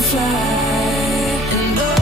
fly. And oh,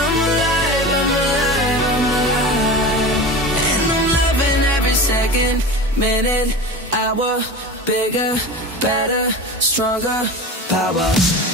I'm alive, I'm alive, I'm alive. And I'm loving every second, minute, hour. Bigger, better, stronger, power.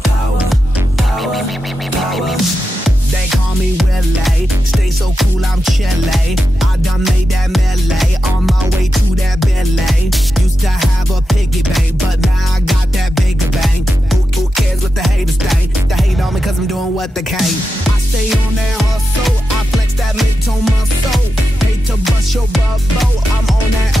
They call me Willie. Stay so cool, I'm chilly. I done made that melee on my way to that Billy. Used to have a piggy bank, but now I got that bigger bank. Who, who cares what the haters think? They hate on me cause I'm doing what they can. I stay on that hustle. I flex that mid-tone muscle. Hate to bust your bubble. I'm on that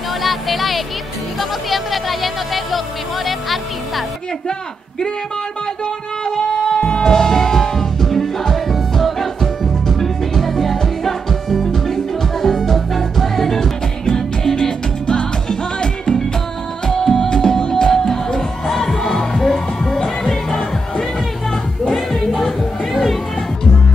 de la X y como siempre trayéndote los mejores artistas. Aquí está Grimal Maldonado.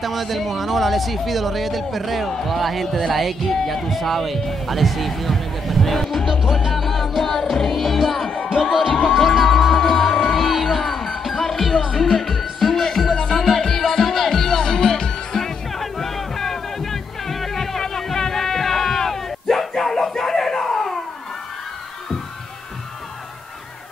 Estamos desde el Mojanola, Alexis Fido, los Reyes del Perreo. Toda la gente de la X, ya tú sabes, Alexis, Fido, Rey de Perreo.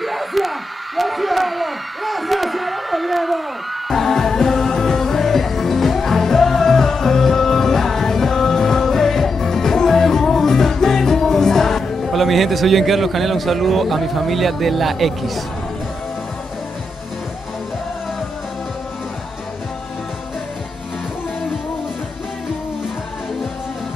Gracias, gracias, gracias, Alfredo. Hola mi gente, soy Giancarlo Canela, un saludo a mi familia de la X.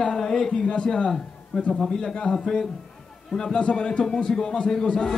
Gracias a la X, gracias a nuestra familia Caja Fed. Un aplauso para estos músicos, vamos a seguir gozando.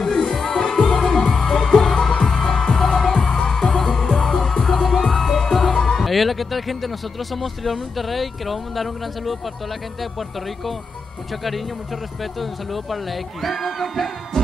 Hey, hola, ¿qué tal gente? Nosotros somos Tridor Monterrey queremos mandar un gran saludo para toda la gente de Puerto Rico. Mucho cariño, mucho respeto y un saludo para la X.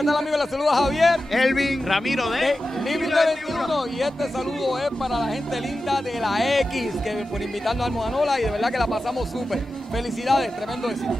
¿Qué tal amigos? Les saluda Javier. Elvin Ramiro de Límite 21 y este saludo es para la gente linda de la X que por invitarnos al Mojanola y de verdad que la pasamos súper. Felicidades, tremendo éxito.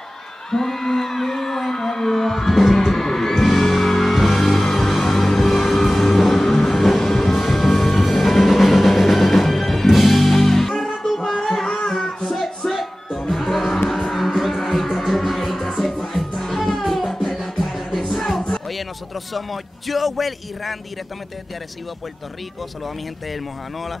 Oye, nosotros somos Joel y Randy directamente desde Arecibo, Puerto Rico. Saludos a mi gente del Mojanola.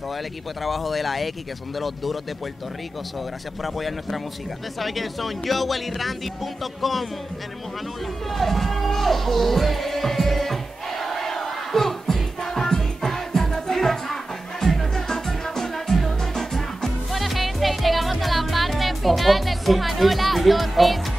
todo el equipo de trabajo de la X, que son de los duros de Puerto Rico. So, gracias por apoyar nuestra música. Ustedes saben quiénes son, Joel y Randy.com en el Mojanola. Bueno, gente, y llegamos a la parte final del Mojanola 2013.